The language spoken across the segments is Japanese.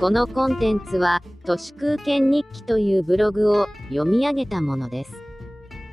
このコンテンツは、都市空間日記というブログを読み上げたものです。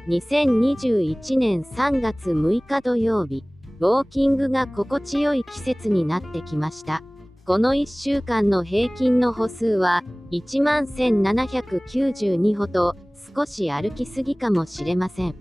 2021年3月6日土曜日、ウォーキングが心地よい季節になってきました。この1週間の平均の歩数は11,792歩と少し歩きすぎかもしれません。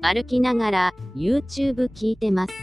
歩きながら YouTube 聞いてます。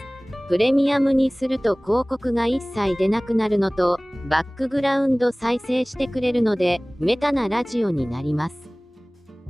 プレミアムにすると広告が一切出なくなるのと、バックグラウンド再生してくれるので、メタなラジオになります。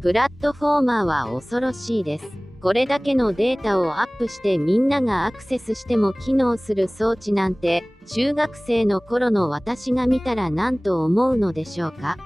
プラットフォーマーは恐ろしいです。これだけのデータをアップしてみんながアクセスしても機能する装置なんて、中学生の頃の私が見たら何と思うのでしょうか？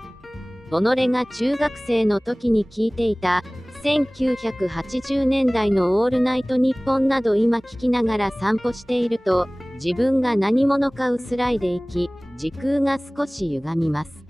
己が中学生の時に聞いていた1980年代のオールナイトニッポンなど今聞きながら散歩していると自分が何者か薄らいでいき時空が少し歪みます。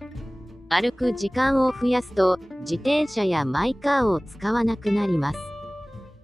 歩く時間を増やすと自転車やマイカーを使わなくなります。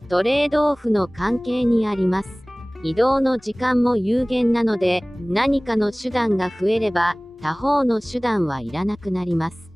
トレードオフの関係にあります。移動の時間も有限なので何かの手段が増えれば他方の手段はいらなくなります。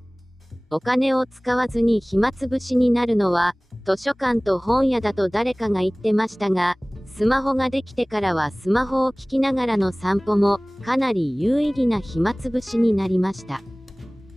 お金を使わずに暇つぶしになるのは、図書館と本屋だと誰かが言ってましたが、スマホができてからはスマホを聞きながらの散歩もかなり有意義な暇つぶしになりました。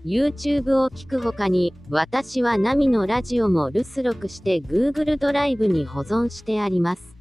YouTube を聞くほかに、私はナミのラジオも留守録して Google ドライブに保存してあります。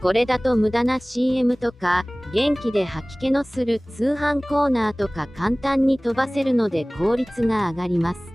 これだと無駄な CM とか、元気で吐き気のする通販コーナーとか簡単に飛ばせるので効率が上がります。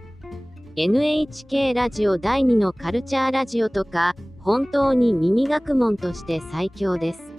NHK ラジオ第2のカルチャーラジオとか、本当に耳学問として最強です。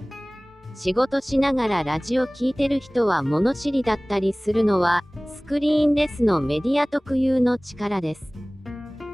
仕事しながらラジオ聞いてる人は物知りだったりするのは、スクリーンレスのメディア特有の力です。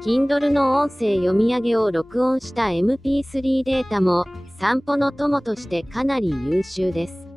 Kindle の音声読み上げを録音した MP3 データも、散歩の友としてかなり優秀です。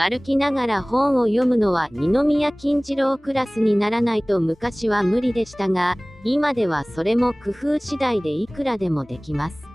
歩きながら本を読むのは二宮金次郎クラスにならないと昔は無理でしたが、今ではそれも工夫次第でいくらでもできます。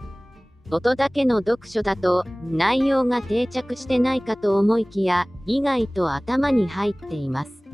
音だけの読書だと内容が定着してないかと思いきや意外と頭に入っています。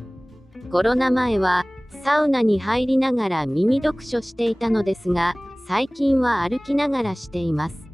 コロナ前はサウナに入りながら耳読書していたのですが、最近は歩きながらしています。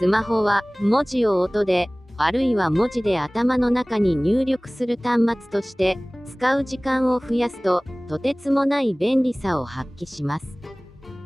スマホは文字を音であるいは文字で頭の中に入力する端末として使う時間を増やすととてつもない便利さを発揮します。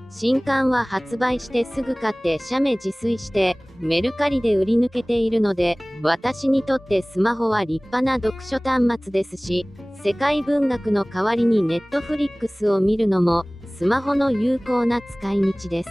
新刊は発売してすぐ買って写メ自炊してメルカリで売り抜けているので私にとってスマホは立派な読書端末ですし世界文学の代わりにネットフリックスを見るのもスマホの有効な使い道です。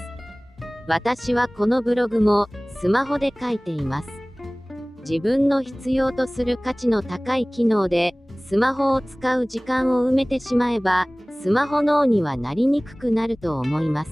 私はこのブログもスマホで書いています。自分の必要とする価値の高い機能で、スマホを使う時間を埋めてしまえば、スマホ脳にはなりにくくなると思います。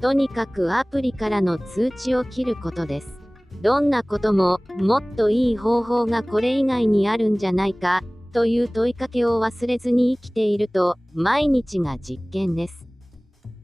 とにかくアプリからの通知を切ることです。どんなことも、もっといい方法がこれ以外にあるんじゃないか、という問いかけを忘れずに生きていると、毎日が実験です。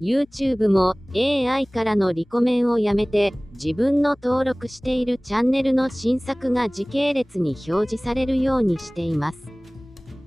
YouTube も AI からのリコメンをやめて自分の登録しているチャンネルの新作が時系列に表示されるようにしています。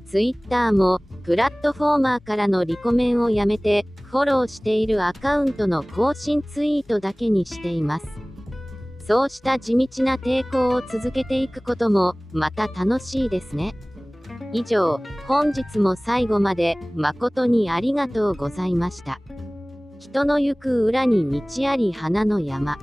Twitter もプラットフォーマーからのリコメンをやめてフォローしているアカウントの更新ツイートだけにしています。そうした地道な抵抗を続けていくこともまた楽しいですね。以上、本日も最後まで誠にありがとうございました。人の行く裏に道あり花の山。